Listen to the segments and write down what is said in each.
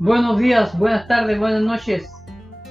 Buenos días, buenas tardes, buenas noches.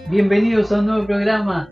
Bienvenidos a un nuevo programa.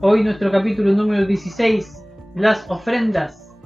Hoy nuestro capítulo número 16, las ofrendas,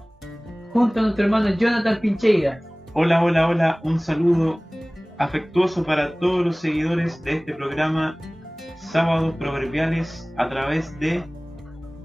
junto a nuestro hermano Jonathan Pincheira. Hola, hola, hola, un saludo afectuoso para todos los seguidores de este programa Sábados Proverbiales a través de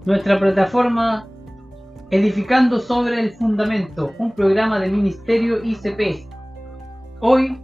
Nuestra plataforma Edificando sobre el Fundamento, un programa de Ministerio ICP. Hoy,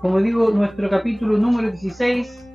como digo, nuestro capítulo número 16,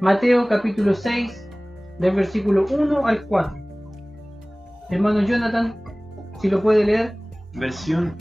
Mateo capítulo 6, del versículo 1 al 4. Hermano Jonathan, si lo puede leer. versión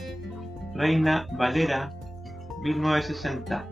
Reina Valera 1960.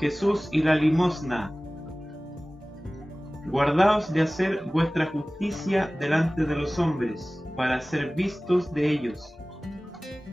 Jesús y la limosna. Guardaos de hacer vuestra justicia delante de los hombres, para ser vistos de ellos.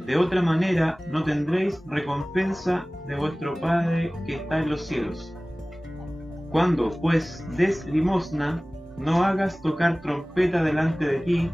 De otra manera no tendréis recompensa de vuestro Padre que está en los cielos. Cuando pues des limosna, no hagas tocar trompeta delante de ti,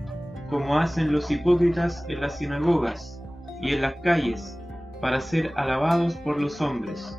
como hacen los hipócritas en las sinagogas y en las calles, para ser alabados por los hombres.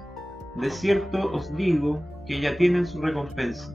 De cierto os digo que ya tienen su recompensa.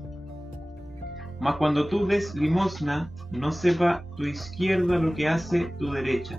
Mas cuando tú des limosna, no sepa tu izquierda lo que hace tu derecha,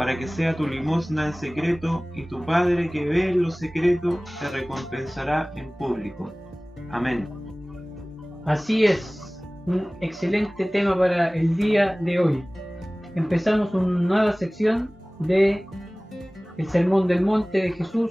para que sea tu limosna en secreto, y tu Padre que ve en lo secreto te recompensará en público. Amén. Así es, un excelente tema para el día de hoy. Empezamos una nueva sección de el Sermón del Monte de Jesús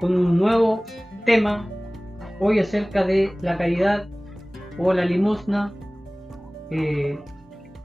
con un nuevo tema hoy acerca de la caridad o la limosna. Eh,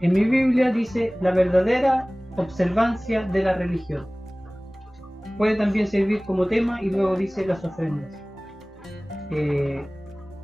en mi Biblia dice la verdadera observancia de la religión. Puede también servir como tema y luego dice las ofrendas. Eh,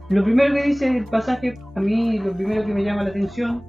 lo primero que dice el pasaje, a mí lo primero que me llama la atención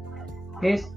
es,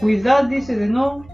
cuidad, dice, de no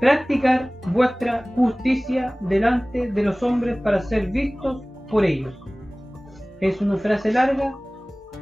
practicar vuestra justicia delante de los hombres para ser vistos por ellos. Es una frase larga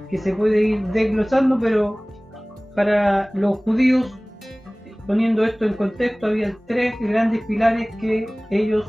que se puede ir desglosando, pero para los judíos, poniendo esto en contexto, había tres grandes pilares que ellos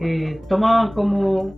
eh, tomaban como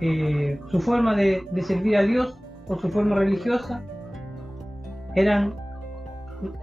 eh, su forma de, servir a Dios o su forma religiosa. Eran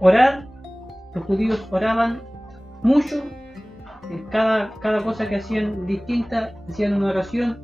orar, los judíos oraban mucho, eh, cada, cada cosa que hacían distinta, hacían una oración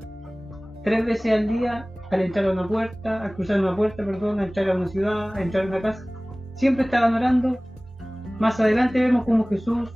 tres veces al día al entrar a una puerta, al cruzar una puerta, perdón, al entrar a una ciudad, a entrar a una casa, siempre estaban orando. Más adelante vemos cómo Jesús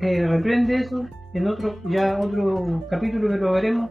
eh, reprende eso, en otro, ya otro capítulo que lo veremos.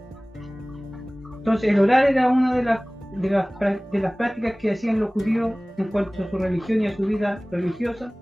Entonces el orar era una de las, de las, de las prácticas que hacían los judíos en cuanto a su religión y a su vida religiosa.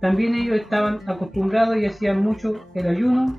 También ellos estaban acostumbrados y hacían mucho el ayuno.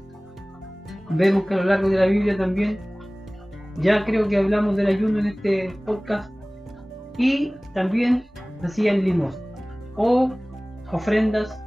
Vemos que a lo largo de la Biblia también ya creo que hablamos del ayuno en este podcast. Y también hacían limosna o ofrendas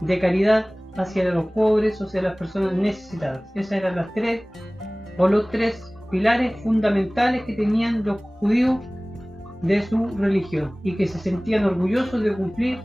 de caridad hacia los pobres o hacia las personas necesitadas. Esas eran las tres o los tres pilares fundamentales que tenían los judíos de su religión y que se sentían orgullosos de cumplir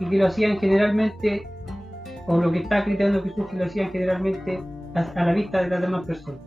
y que lo hacían generalmente, o lo que está criticando Jesús, que lo hacían generalmente a, la vista de las demás personas.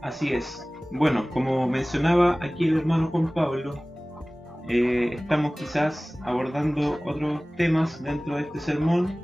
Así es. Bueno, como mencionaba aquí el hermano Juan Pablo, eh, estamos quizás abordando otros temas dentro de este sermón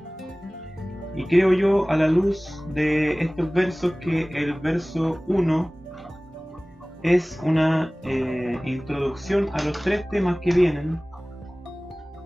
y creo yo a la luz de estos versos que el verso 1 es una eh, introducción a los tres temas que vienen.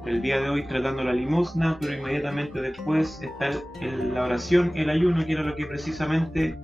El día de hoy tratando la limosna, pero inmediatamente después está el, la oración, el ayuno, que era lo que precisamente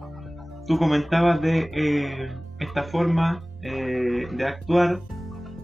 tú comentabas de eh, esta forma de actuar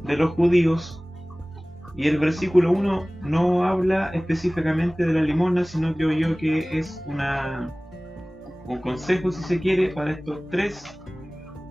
de los judíos y el versículo 1 no habla específicamente de la limosna, sino creo yo que es una, un consejo, si se quiere, para estos tres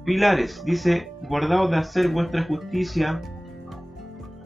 pilares. Dice, guardaos de hacer vuestra justicia.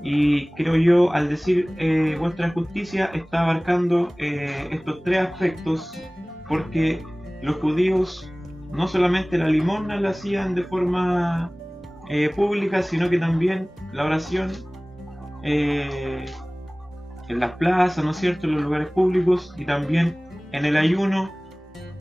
Y creo yo, al decir eh, vuestra justicia, está abarcando estos tres aspectos, porque los judíos no solamente la limosna la hacían de forma eh, sino que también la oración eh, en las plazas, ¿no es cierto?, en los lugares públicos y también en el ayuno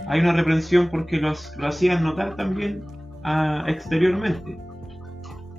hay una reprensión porque los, lo hacían notar también ah, exteriormente.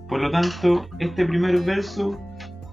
Por lo tanto, este primer verso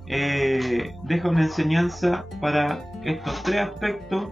eh, deja una enseñanza para estos tres aspectos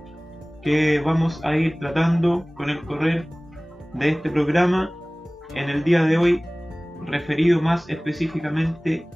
que vamos a ir tratando con el correr de este programa en el día de hoy, referido más específicamente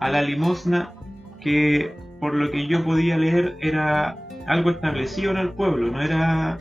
a la limosna que por lo que yo podía leer era algo establecido en el pueblo, no era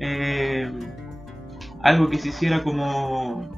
eh, algo que se hiciera como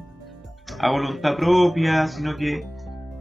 a voluntad propia, sino que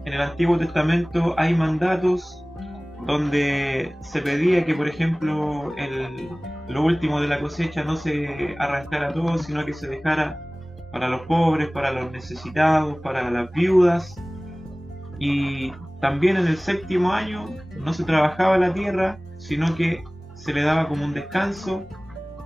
en el Antiguo Testamento hay mandatos donde se pedía que, por ejemplo, el, lo último de la cosecha no se arrancara todo, sino que se dejara para los pobres, para los necesitados, para las viudas. Y también en el séptimo año no se trabajaba la tierra, sino que se le daba como un descanso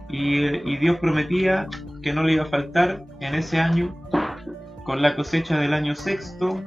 y, Dios prometía que no le iba a faltar en ese año, con la cosecha del año sexto,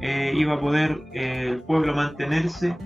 eh, iba a poder eh, el pueblo mantenerse.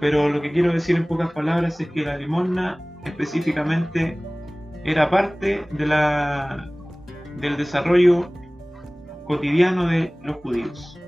Pero lo que quiero decir en pocas palabras es que la limosna específicamente era parte de la, del desarrollo cotidiano de los judíos.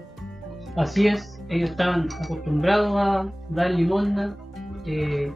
Así es, ellos estaban acostumbrados a dar limosna eh,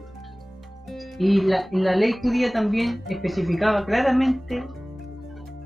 y la, ley judía también especificaba claramente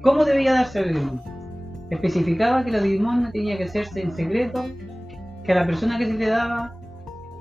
cómo debía darse la limosna. Especificaba que la limosna tenía que hacerse en secreto, que a la persona que se le daba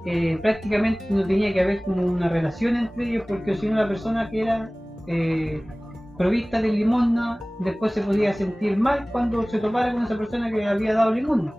eh, prácticamente no tenía que haber como una relación entre ellos, porque si no la persona que era eh, provista de limosna después se podía sentir mal cuando se topara con esa persona que había dado limosna.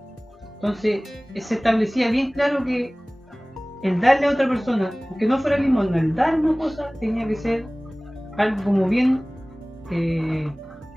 Entonces se establecía bien claro que el darle a otra persona, aunque no fuera limosna, el dar una cosa tenía que ser algo como bien eh,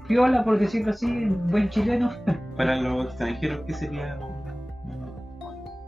piola, por decirlo así, buen chileno. Para los extranjeros, ¿qué sería?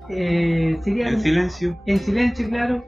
Eh, sería en silencio. En silencio, claro,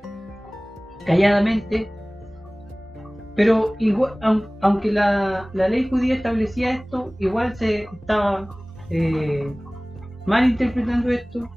calladamente. Pero igual, aunque la, la ley judía establecía esto, igual se estaba eh, malinterpretando esto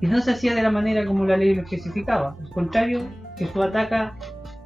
y no se hacía de la manera como la ley lo especificaba. Al contrario, Jesús ataca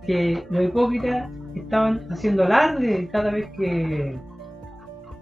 que los hipócritas estaban haciendo alarde cada vez que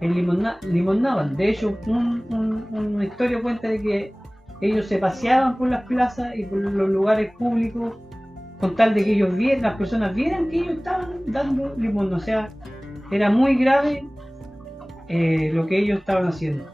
limonaban. De hecho, una historia cuenta de que ellos se paseaban por las plazas y por los lugares públicos con tal de que ellos vieran, las personas vieran que ellos estaban dando limón. O sea, era muy grave eh, lo que ellos estaban haciendo.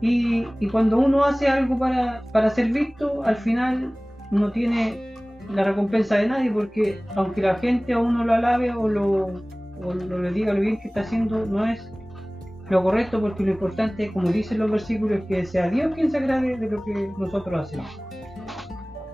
Y, cuando uno hace algo para, para ser visto, al final no tiene la recompensa de nadie, porque aunque la gente a uno lo alabe o lo, o lo le diga lo bien que está haciendo, no es lo correcto, porque lo importante, como dicen los versículos, es que sea Dios quien se agrade de lo que nosotros hacemos.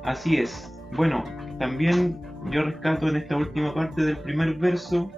Así es. Bueno, también yo rescato en esta última parte del primer verso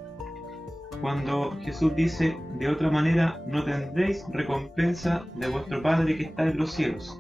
cuando Jesús dice, de otra manera no tendréis recompensa de vuestro Padre que está en los cielos.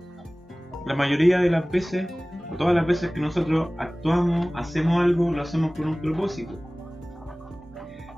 La mayoría de las veces, o todas las veces que nosotros actuamos, hacemos algo, lo hacemos con un propósito.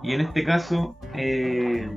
Y en este caso, eh,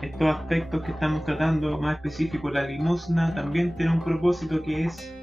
estos aspectos que estamos tratando, más específico la limosna, también tiene un propósito que es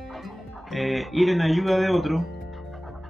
eh, ir en ayuda de otro,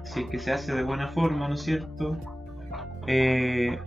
si es que se hace de buena forma, ¿no es cierto? Eh,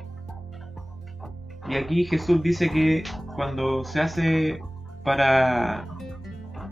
y aquí Jesús dice que cuando se hace para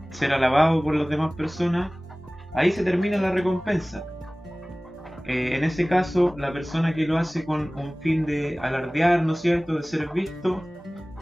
ser alabado por las demás personas, ahí se termina la recompensa. Eh, en ese caso, la persona que lo hace con un fin de alardear, ¿no es cierto?, de ser visto,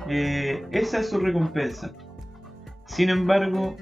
eh, esa es su recompensa. Sin embargo,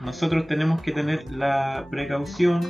nosotros tenemos que tener la precaución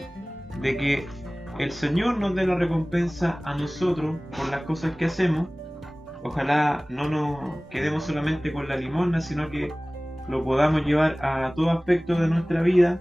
de que el Señor nos dé la recompensa a nosotros por las cosas que hacemos. Ojalá no nos quedemos solamente con la limosna, sino que lo podamos llevar a todo aspecto de nuestra vida,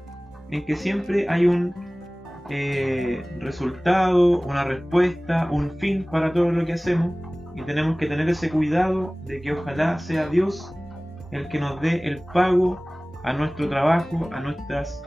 en que siempre hay un eh, resultado, una respuesta, un fin para todo lo que hacemos, y tenemos que tener ese cuidado de que ojalá sea Dios el que nos dé el pago a nuestro trabajo, a nuestras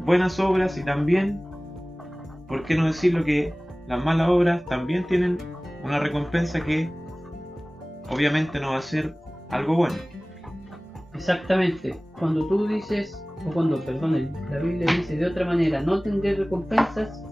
buenas obras y también, ¿por qué no decirlo que las malas obras también tienen una recompensa que obviamente no va a ser algo bueno. Exactamente. Cuando tú dices o cuando, perdón, la Biblia dice de otra manera, no tendré recompensas,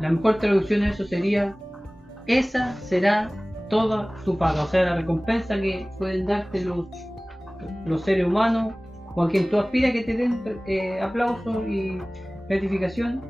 la mejor traducción de eso sería, esa será toda su paga, o sea, la recompensa que pueden darte los, los seres humanos o a quien tú aspiras que te den eh, aplauso y gratificación,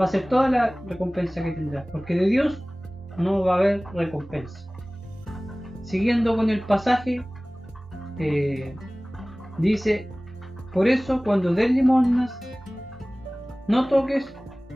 va a ser toda la recompensa que tendrás, porque de Dios no va a haber recompensa. Siguiendo con el pasaje, eh, dice, por eso cuando des limosnas, no toques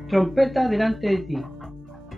trompeta delante de ti,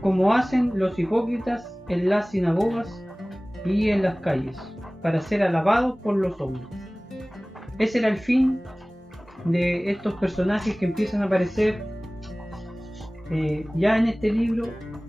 como hacen los hipócritas en las sinagogas y en las calles, para ser alabados por los hombres. Ese era el fin de estos personajes que empiezan a aparecer eh, ya en este libro.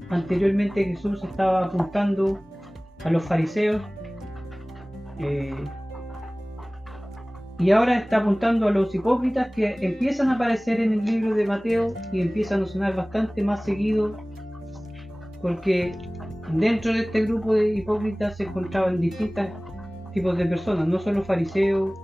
Anteriormente Jesús estaba apuntando a los fariseos eh, y ahora está apuntando a los hipócritas que empiezan a aparecer en el libro de Mateo y empiezan a sonar bastante más seguido porque dentro de este grupo de hipócritas se encontraban distintos tipos de personas, no solo fariseos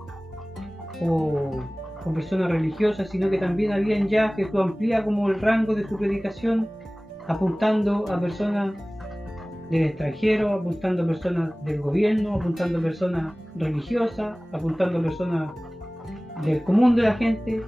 o, personas religiosas, sino que también habían ya que Jesús amplía como el rango de su predicación, apuntando a personas del extranjero, apuntando a personas del gobierno, apuntando a personas religiosas, apuntando a personas del común de la gente.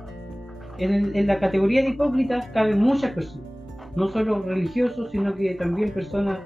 En, en la categoría de hipócritas caben muchas personas, no solo religiosos, sino que también personas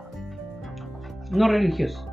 no religiosas.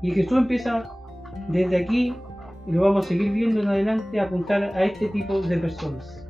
Y Jesús empieza desde aquí y lo vamos a seguir viendo en adelante, apuntar a este tipo de personas.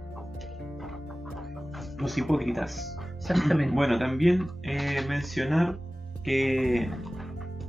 Los hipócritas. Exactamente. Bueno, también eh, mencionar que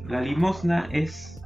la limosna es,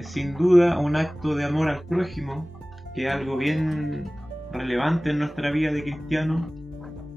sin duda un acto de amor al prójimo, que es algo bien relevante en nuestra vida de cristiano.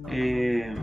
Eh,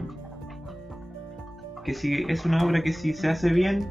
que si es una obra que si se hace bien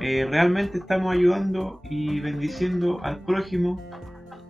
eh, realmente estamos ayudando y bendiciendo al prójimo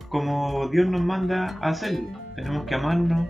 como Dios nos manda a hacerlo. Tenemos que amarnos,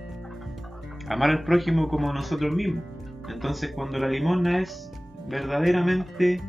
amar al prójimo como nosotros mismos. Entonces cuando la limosna es verdaderamente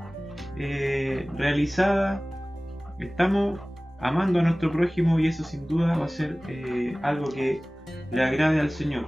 eh, realizada, estamos amando a nuestro prójimo y eso sin duda va a ser eh, algo que le agrade al Señor.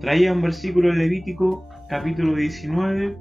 Traía un versículo de Levítico capítulo 19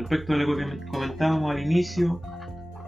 Respecto a lo que comentábamos al inicio,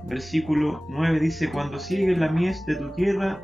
versículo 9 dice, cuando sigues la mies de tu tierra,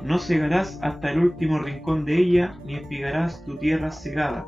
no cegarás hasta el último rincón de ella, ni espigarás tu tierra cegada.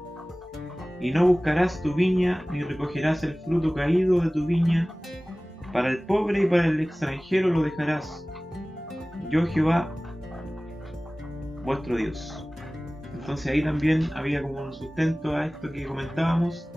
Y no buscarás tu viña, ni recogerás el fruto caído de tu viña. Para el pobre y para el extranjero lo dejarás. Yo Jehová, vuestro Dios. Entonces ahí también había como un sustento a esto que comentábamos,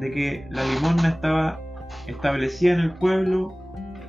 de que la limosna estaba establecida en el pueblo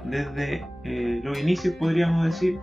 desde eh, los inicios, podríamos decir.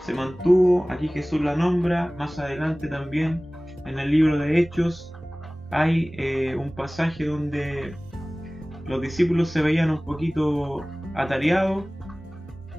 Se mantuvo, aquí Jesús la nombra, más adelante también en el libro de Hechos hay eh, un pasaje donde los discípulos se veían un poquito atareados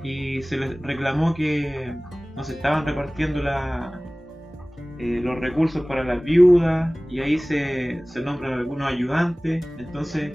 y se les reclamó que no se estaban repartiendo la, eh, los recursos para las viudas y ahí se, se nombran algunos ayudantes. Entonces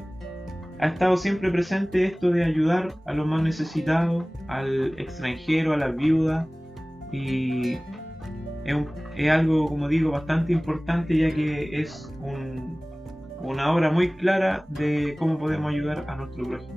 ha estado siempre presente esto de ayudar a los más necesitados, al extranjero, a las viudas y es, algo, como digo, bastante importante ya que es una obra muy clara de cómo podemos ayudar a nuestro prójimo.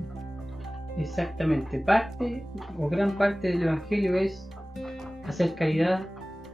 Exactamente, parte o gran parte del Evangelio es hacer caridad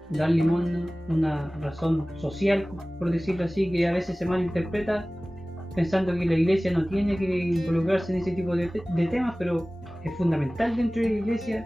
dar limón una razón social, por decirlo así, que a veces se malinterpreta pensando que la iglesia no tiene que involucrarse en ese tipo de, temas, pero es fundamental dentro de la iglesia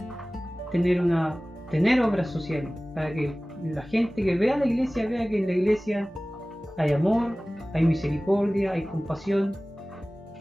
tener una tener obras sociales para que la gente que vea la iglesia vea que en la iglesia hay amor, hay misericordia, hay compasión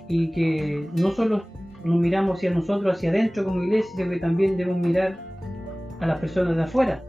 y que no solo nos miramos hacia nosotros, hacia adentro como iglesia, sino que también debemos mirar a las personas de afuera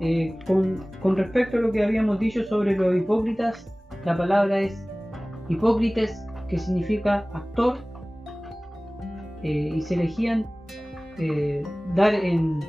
eh, con, respecto a lo que habíamos dicho sobre los hipócritas, la palabra es hipócritas, que significa actor, eh, y se elegían eh, dar en,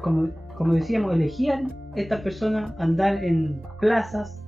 como, como, decíamos, elegían estas personas andar en plazas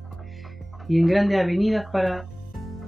y en grandes avenidas para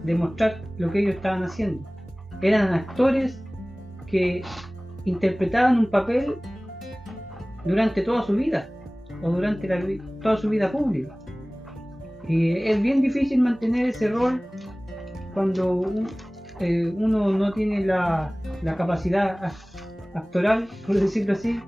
demostrar lo que ellos estaban haciendo. Eran actores que interpretaban un papel durante toda su vida o durante toda su vida pública. Es bien difícil mantener ese rol cuando eh, uno no tiene la, capacidad actoral, por decirlo así,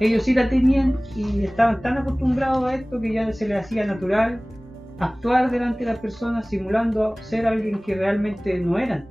ellos sí la tenían y estaban tan acostumbrados a esto que ya se les hacía natural actuar delante de las personas simulando ser alguien que realmente no eran.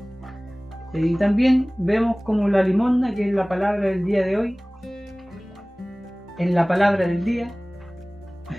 Y también vemos como la limosna, que es la palabra del día de hoy, en la palabra del día,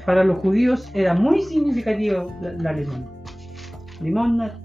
para los judíos era muy significativo la, limosna. Limosna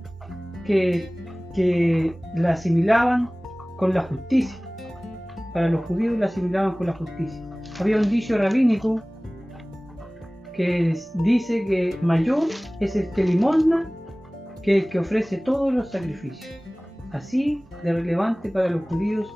que, que la asimilaban con la justicia. Para los judíos la asimilaban con la justicia. Había un dicho rabínico que dice que mayor es el que limosna que el que ofrece todos los sacrificios. Así de relevante para los judíos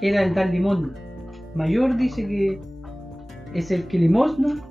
era el dar limosna. Mayor dice que es el que limosna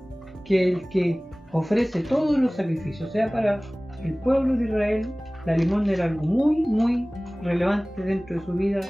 que el que ofrece todos los sacrificios. O sea, para el pueblo de Israel la limosna era algo muy, muy relevante dentro de su vida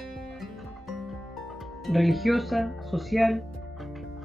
religiosa, social,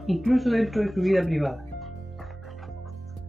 incluso dentro de su vida privada.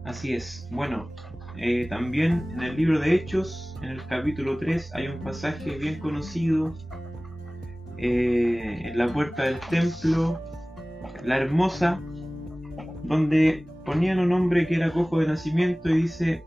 Así es. Bueno, eh, también en el libro de Hechos, en el capítulo 3, hay un pasaje bien conocido eh, en la puerta del templo, la hermosa, donde ponían un hombre que era cojo de nacimiento y dice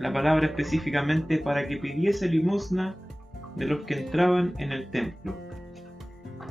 la palabra específicamente para que pidiese limosna de los que entraban en el templo.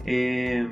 Eh,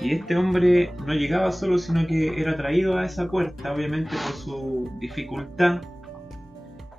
y este hombre no llegaba solo, sino que era traído a esa puerta, obviamente por su dificultad.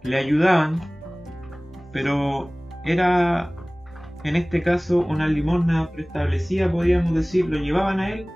Le ayudaban, pero era en este caso una limosna preestablecida, podríamos decir, lo llevaban a él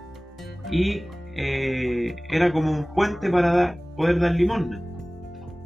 y eh, era como un puente para poder dar limosna.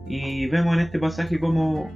Y vemos en este pasaje como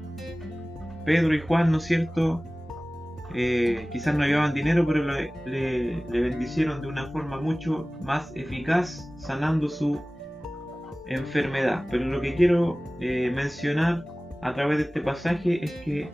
Pedro y Juan, ¿no es cierto?, eh, quizás no llevaban dinero, pero le, bendicieron de una forma mucho más eficaz, sanando su enfermedad. Pero lo que quiero eh, mencionar a través de este pasaje es que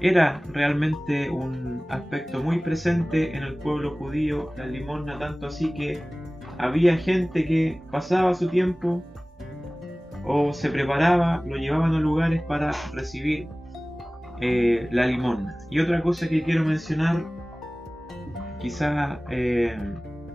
era realmente un aspecto muy presente en el pueblo judío, la limosna, tanto así que había gente que pasaba su tiempo o se preparaba, lo llevaban a lugares para recibir eh, la limosna. Y otra cosa que quiero mencionar, quizá eh,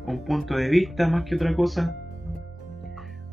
un punto de vista más que otra cosa,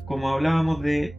como hablábamos de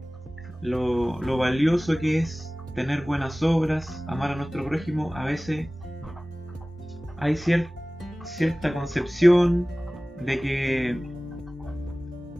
lo, valioso que es tener buenas obras, amar a nuestro prójimo, a veces hay cierta concepción de que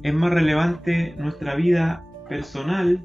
es más relevante nuestra vida personal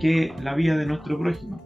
que la vida de nuestro prójimo.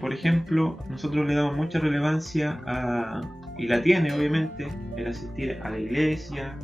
Por ejemplo, nosotros le damos mucha relevancia a, y la tiene obviamente, el asistir a la iglesia,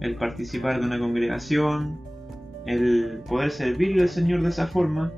el participar de una congregación, el poder servirle al Señor de esa forma,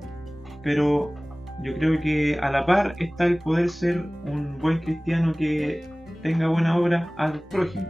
pero yo creo que a la par está el poder ser un buen cristiano que tenga buena obra al prójimo.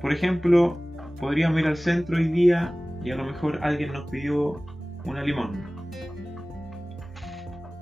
Por ejemplo, podríamos ir al centro hoy día y a lo mejor alguien nos pidió una limón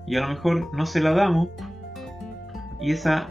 y a lo mejor no se la damos y esa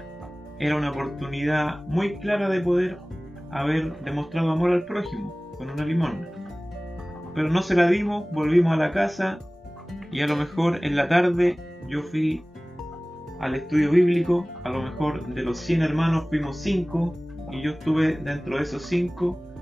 era una oportunidad muy clara de poder haber demostrado amor al prójimo con una limón Pero no se la dimos, volvimos a la casa y a lo mejor en la tarde yo fui al estudio bíblico, a lo mejor de los 100 hermanos fuimos 5 y yo estuve dentro de esos 5.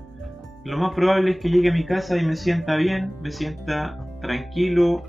Lo más probable es que llegue a mi casa y me sienta bien, me sienta tranquilo,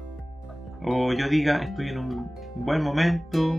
o yo diga estoy en un buen momento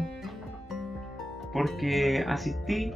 porque asistí,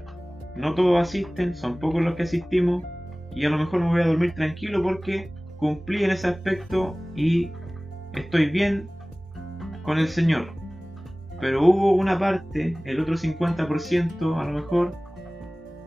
no todos asisten, son pocos los que asistimos y a lo mejor me voy a dormir tranquilo porque cumplí en ese aspecto y estoy bien con el Señor. Pero hubo una parte, el otro 50% a lo mejor,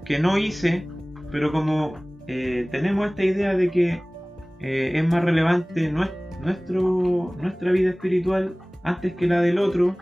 que no hice, pero como eh, tenemos esta idea de que eh, es más relevante nuestro, nuestra vida espiritual antes que la del otro,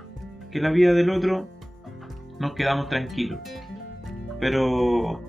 que la vida del otro, nos quedamos tranquilos. Pero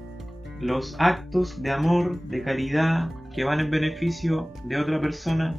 los actos de amor, de caridad, que van en beneficio de otra persona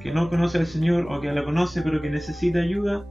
que no conoce al Señor o que la conoce pero que necesita ayuda,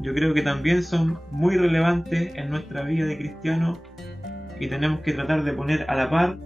yo creo que también son muy relevantes en nuestra vida de cristiano y tenemos que tratar de poner a la par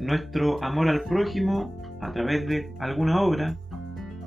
nuestro amor al prójimo a través de alguna obra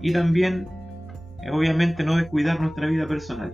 y también eh, obviamente no descuidar nuestra vida personal.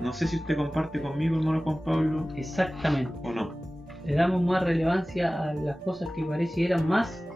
No sé si usted comparte conmigo, hermano Juan Pablo. Exactamente. O no. Le damos más relevancia a las cosas que parecieran más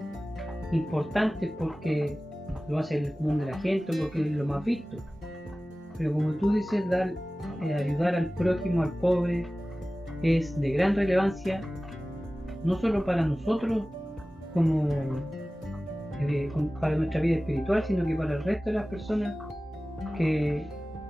importantes porque lo hace el común de la gente, porque es lo más visto. Pero como tú dices, dar, eh, ayudar al prójimo, al pobre, es de gran relevancia, no solo para nosotros como eh, para nuestra vida espiritual, sino que para el resto de las personas que,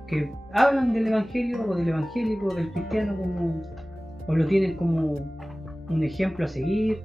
que hablan del evangelio o del evangélico, del cristiano como o lo tienen como un ejemplo a seguir,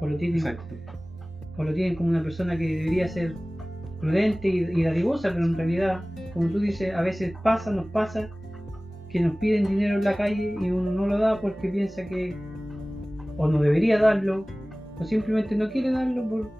o lo tienen, o lo tienen como una persona que debería ser prudente y, y dadivosa, pero en realidad, como tú dices, a veces pasa, nos pasa que nos piden dinero en la calle y uno no lo da porque piensa que o no debería darlo o simplemente no quiere darlo por,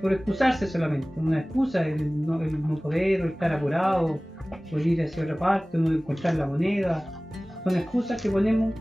por excusarse solamente, una excusa, el no, el no poder o estar apurado o ir hacia otra parte, no encontrar la moneda, son excusas que ponemos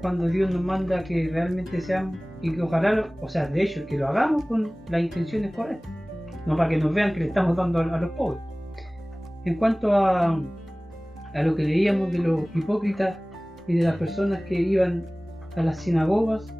cuando Dios nos manda que realmente seamos y que ojalá, o sea, de hecho, que lo hagamos con las intenciones correctas no para que nos vean que le estamos dando a, los pobres. En cuanto a, a lo que leíamos de los hipócritas y de las personas que iban a las sinagogas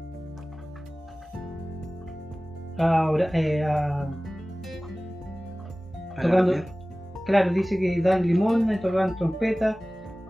a, eh, tocando, claro, dice que dan limón y tocan trompeta,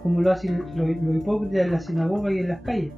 como lo hacen los, los hipócritas en las sinagogas y en las calles.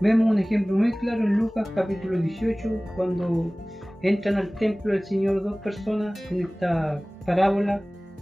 Vemos un ejemplo muy claro en Lucas capítulo 18, cuando entran al templo del Señor dos personas en esta parábola.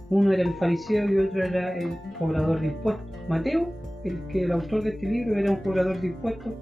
Uno era el fariseo y otro era el cobrador de impuestos. Mateo, el que el autor de este libro era un cobrador de impuestos.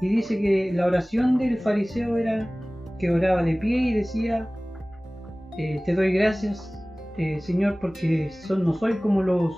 Y dice que la oración del fariseo era que oraba de pie y decía, eh, te doy gracias, eh, Señor, porque son, no soy como los,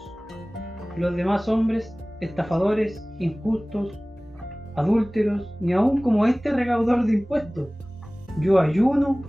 los demás hombres, estafadores, injustos, adúlteros, ni aún como este recaudador de impuestos. Yo ayuno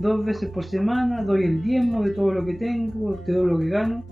dos veces por semana, doy el diezmo de todo lo que tengo, de todo lo que gano,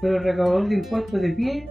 pero el recaudador de impuestos de pie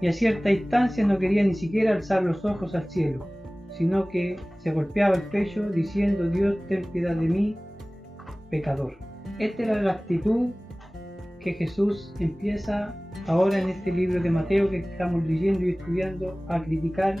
y a cierta distancia no quería ni siquiera alzar los ojos al cielo, sino que se golpeaba el pecho diciendo, Dios, ten piedad de mí, pecador. Esta era la actitud que Jesús empieza ahora en este libro de Mateo que estamos leyendo y estudiando a criticar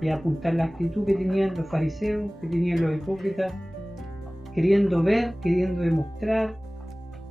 y apuntar la actitud que tenían los fariseos, que tenían los hipócritas, queriendo ver, queriendo demostrar,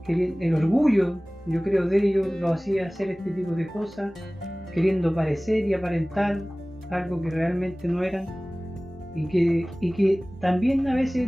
el orgullo, yo creo, de ellos lo hacía hacer este tipo de cosas, queriendo parecer y aparentar algo que realmente no eran, y que, y que también a veces,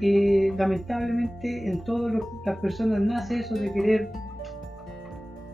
eh, lamentablemente, en todas las personas nace eso de querer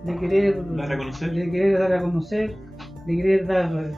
de querer de querer dar a conocer, de querer dar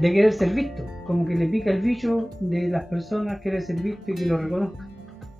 de querer ser visto, como que le pica el bicho de las personas querer ser visto y que lo reconozcan.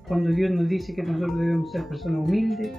Cuando Dios nos dice que nosotros debemos ser personas humildes,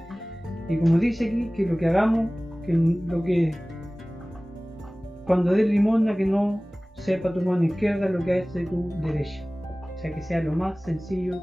y como dice aquí, que lo que hagamos, que lo que cuando des limosna que no sepa tu mano izquierda lo que hace tu derecha. O sea que sea lo más sencillo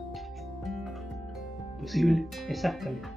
posible. Exactamente.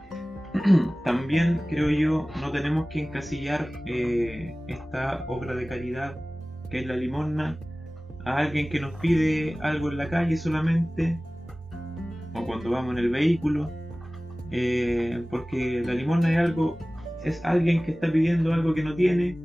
También creo yo no tenemos que encasillar eh, esta obra de caridad que es la limosna, a alguien que nos pide algo en la calle solamente, o cuando vamos en el vehículo, eh, porque la limosna es algo, es alguien que está pidiendo algo que no tiene,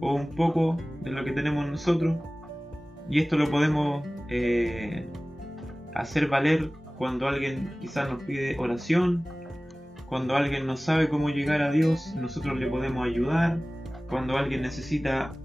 o un poco de lo que tenemos nosotros, y esto lo podemos eh, hacer valer cuando alguien quizás nos pide oración, cuando alguien no sabe cómo llegar a Dios, nosotros le podemos ayudar, cuando alguien necesita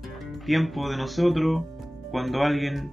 tiempo de nosotros, cuando alguien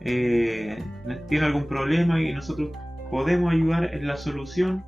eh, tiene algún problema y nosotros podemos ayudar en la solución,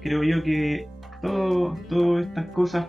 creo yo que todas estas cosas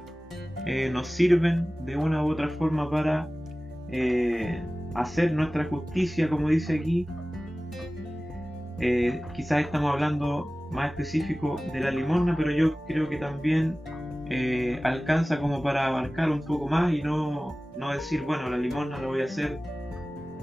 eh, nos sirven de una u otra forma para eh, hacer nuestra justicia, como dice aquí. quizás estamos hablando más específico de la limosna, pero yo creo que también eh, alcanza como para abarcar un poco más y no, no decir, bueno, la limosna la voy a hacer,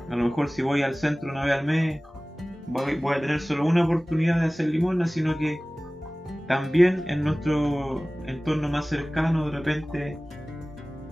a lo mejor si voy al centro una vez al mes, voy, a tener solo una oportunidad de hacer limosna, sino que también en nuestro entorno más cercano de repente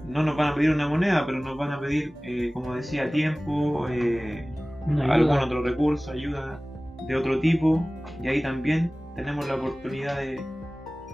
no nos van a pedir una moneda, pero nos van a pedir, eh, como decía, tiempo, eh, algún otro recurso, ayuda de otro tipo, y ahí también tenemos la oportunidad de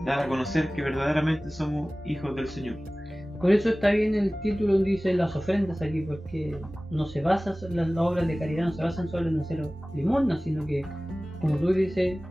dar a conocer que verdaderamente somos hijos del Señor. Por eso está bien el título donde dice las ofrendas aquí, porque no se basa, las obras de caridad no se basan solo en hacer limosna, sino que, como tú dices,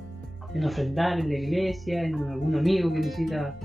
en ofrendar en la iglesia, en algún amigo que necesita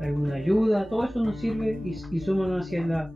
alguna ayuda, todo eso nos sirve y, y hacia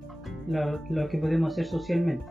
lo que podemos hacer socialmente.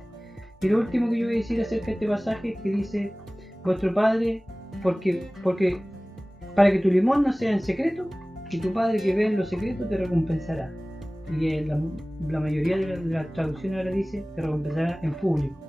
Y lo último que yo voy a decir acerca de este pasaje es que dice, vuestro Padre, porque, porque para que tu limosna sea en secreto, y tu Padre que ve en lo secreto te recompensará. Y la, la mayoría de las traducciones ahora dice, te recompensará en público.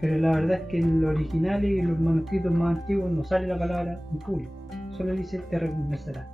Pero la verdad es que en los originales y los manuscritos más antiguos no sale la palabra en público, solo dice te recompensará.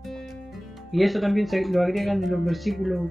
Y eso también se lo agregan en los versículos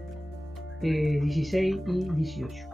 16 eh, y 18.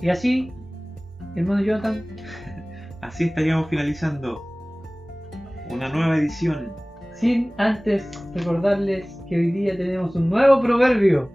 Y así, hermano Jonathan. Así estaríamos finalizando una nueva edición. Sin antes recordarles que hoy día tenemos un nuevo proverbio.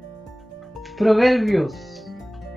Proverbios,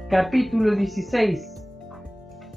capítulo 16,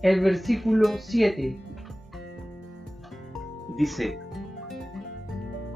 el versículo 7. Dice,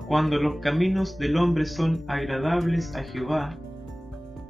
cuando los caminos del hombre son agradables a Jehová,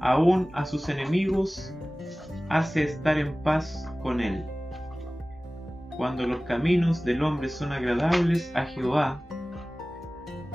aún a sus enemigos hace estar en paz con él. Cuando los caminos del hombre son agradables a Jehová,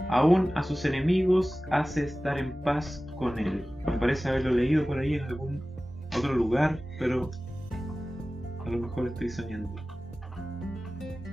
aún a sus enemigos hace estar en paz con él. Me parece haberlo leído por ahí en algún otro lugar, pero lo mejor estoy soñando.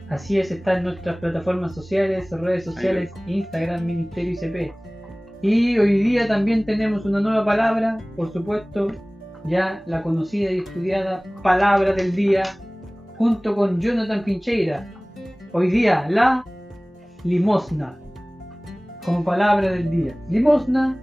Así es, está en nuestras plataformas sociales, redes sociales, Instagram, Ministerio ICP. Y hoy día también tenemos una nueva palabra, por supuesto, ya la conocida y estudiada palabra del día, junto con Jonathan Pincheira. Hoy día, la limosna, como palabra del día. Limosna,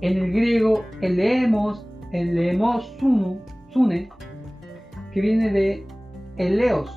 en el griego, el leemos, el leemos sune, que viene de eleos,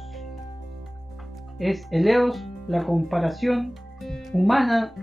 es eleos la comparación humana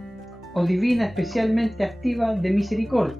o divina especialmente activa de misericordia.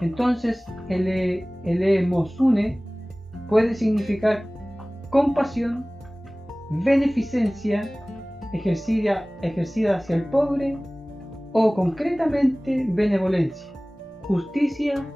Entonces, el, puede significar compasión, beneficencia ejercida, ejercida hacia el pobre o concretamente benevolencia, justicia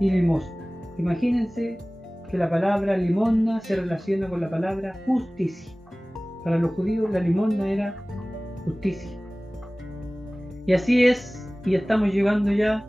y limosna. Imagínense que la palabra limosna se relaciona con la palabra justicia. Para los judíos la limosna era justicia. Y así es, y estamos llegando ya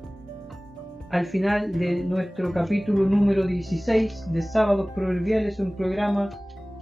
al final de nuestro capítulo número 16 de Sábados Proverbiales, un programa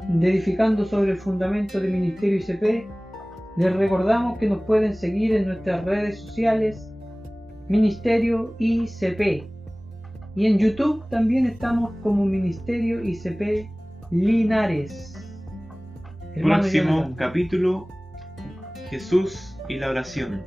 de edificando sobre el fundamento del Ministerio ICP. Les recordamos que nos pueden seguir en nuestras redes sociales, Ministerio ICP. Y en YouTube también estamos como Ministerio ICP Linares. Próximo capítulo, Jesús y la oración.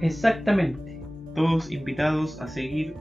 Exactamente. Todos invitados a seguir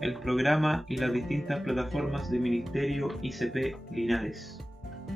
el programa y las distintas plataformas de Ministerio ICP Linares.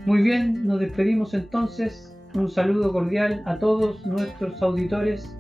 Muy bien, nos despedimos entonces. Un saludo cordial a todos nuestros auditores.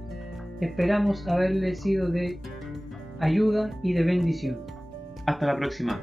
Esperamos haberles sido de ayuda y de bendición. Hasta la próxima.